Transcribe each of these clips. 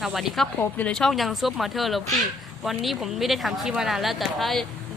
สวัสดีครับผมอยู่ในช่องยังซุปมาเธอร์แล้วพี่วันนี้ผมไม่ได้ทำคลิปมานานแล้วแต่ถ้า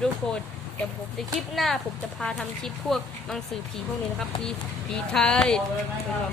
ทุกคนเดี๋ยวผมในคลิปหน้าผมจะพาทำคลิปพวกหนังสือผีพวกนี้นะครับผีผีไทย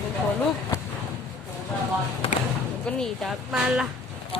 เป็นหัวลูกผมก็หนีจากมาละ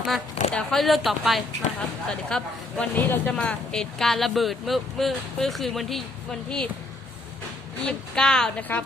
มาแต่ค่อยเลือกต่อไปมาครับสวัสดีครับ วันนี้เราจะมาเหตุการณ์ระเบิดเมื่อเมื่อเมื่อคืนวันที่วันที่ยี่สิบเก้านะครับ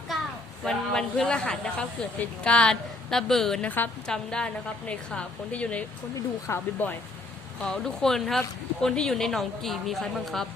วันวันพฤหัสนะครับ เกิดเหตุการณ์ระเบิดนะครับจำได้นะครับ ในข่าวคนที่อยู่ในคนที่ดูข่าวบ่อยๆขอทุกคนครับ คนที่อยู่ในหนองกี่มีใครบ้างครับ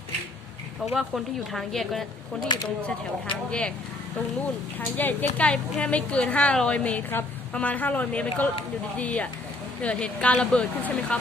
เพราะว่าคนที่อยู่ทางแยกก็คนที่อยู่ตรงแถวทางแยก ตรงนู่นทางแยกใกล้ๆแค่ไม่เกิน 500 เมตรครับประมาณ 500 เมตรมันก็อยู่ดีๆอะเกิดเหตุการณ์ระเบิดขึ้นใช่ไหมครับ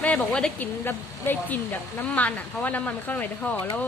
แม่บอกว่าได้กลินได้กลินแบบน้ำมันอะเพราะว่าน้ำมันมันเข้าไปในท่อแล้ว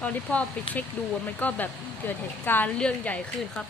ตอนที่พ่อไปเช็คดูมันก็แบบเกิดเหตุการณ์เรื่องใหญ่ขึ้นครับ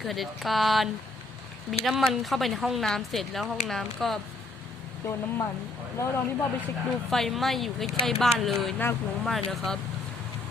เกิดเหตุการณ์ มีน้ำมันเข้าไปในห้องน้ำเสร็จแล้วห้องน้ำก็โดนน้ำมัน แล้วตอนที่พ่อไปเช็คดูไฟไหม้อยู่ใกล้ๆบ้านเลยน่ากลัวมากนะครับ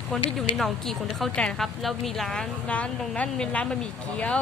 คนที่อยู่ในหนองกี่คนจะเข้าใจนะครับ แล้วมีร้านร้านตรงนั้นเป็นร้านบะหมี่เกี๊ยว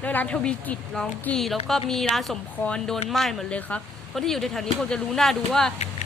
แล้วร้านทวีกิจหนองกี่แล้วก็มีร้านสมพรโดนไหม้หมดเลยครับคนที่อยู่แถวนี้คงจะรู้หน้าดูว่า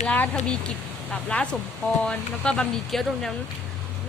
ร้านทวีกิจกับร้านสมพรแล้วก็บะหมี่เกี๊ยวตรงนั้น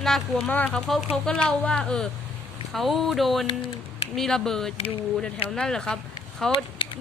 น่ากลัวมากครับเขาเขาก็เล่าว่า เออเขาโดน มีระเบิดอยู่แถวๆนั้นแหละครับเขา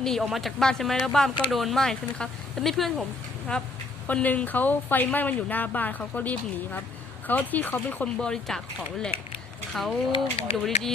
หนีออกมาจากบ้านใช่ไหมแล้วบ้านก็โดนไหม้ใช่ไหมครับแล้วมีเพื่อนผมครับ คนหนึ่งเขาไฟไหม้มันอยู่หน้าบ้านเขาก็รีบหนีครับเขาที่เขาเป็นคนบริจาคของแหละเขาอยู่ดี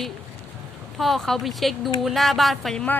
ๆพ่อเขาไปเช็คดูหน้าบ้านไฟไหม้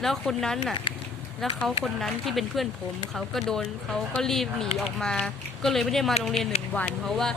แล้วคนนั้นน่ะ แล้วเขาคนนั้นที่เป็นเพื่อนผมเขาก็โดนเขาก็รีบหนีออกมา ก็เลยไม่ได้มาโรงเรียนหนึ่งวัน เพราะว่า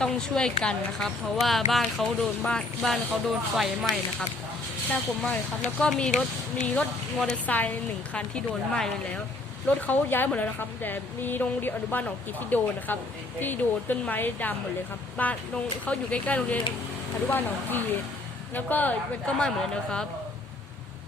ต้องช่วยกันนะครับ เพราะว่าบ้านเขาโดนบ้านบ้านเขาโดนไฟไหม้นะครับน่ากลัวมากครับ แล้วก็มีรถมีรถมอเตอร์ไซค์หนึ่งคันที่โดนไหม้ไปแล้ว รถเขาย้ายหมดแล้วนะครับ แต่มีโรงเรียนอนุบาลหนองกีที่โดนนะครับ ที่โดนต้นไม้ดำหมดเลยครับ บ้านโรงเขาอยู่ใกล้ๆโรงเรียนอนุบาลหนองกีแล้วก็มันก็ไหม้หมดเลยนะครับ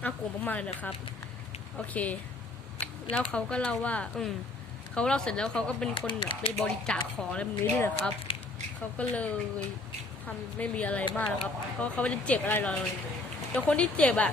น่ากลัวมากๆนะครับ โอเค แล้วเขาก็เล่าว่า อืมเขาเล่าเสร็จแล้วเขาก็เป็นคนแบบไปบริจาคของอะไรแบบนี้นี่แหละครับ เขาก็เลยทำไม่มีอะไรมากนะครับเพราะเขาไม่ได้เจ็บอะไรเลยแต่คนที่เจ็บอะ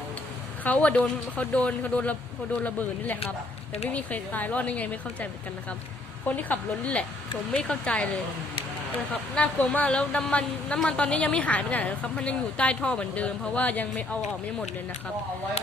เขาอะโดนเขาโดนเขาโดนระเขาโดนระเบิดนี่แหละครับ แต่ไม่มีใครตายรอดได้ไงไม่เข้าใจเหมือนกันนะครับ คนที่ขับรถนี่แหละ ผมไม่เข้าใจเลยนะครับน่ากลัวมากแล้วน้ำมันน้ำมันตอนนี้ยังไม่หายไปไหนครับ มันยังอยู่ใต้ท่อเหมือนเดิม เพราะว่ายังไม่เอาออกไม่หมดเลยนะครับ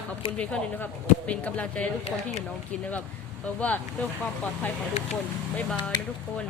ขอบคุณเพียงเท่านี้นะครับ เป็นกำลังใจให้ทุกคนที่อยู่น้องกินนะครับ เพราะว่าเรื่องความปลอดภัยของทุกคนบ๊ายบายนะทุกคน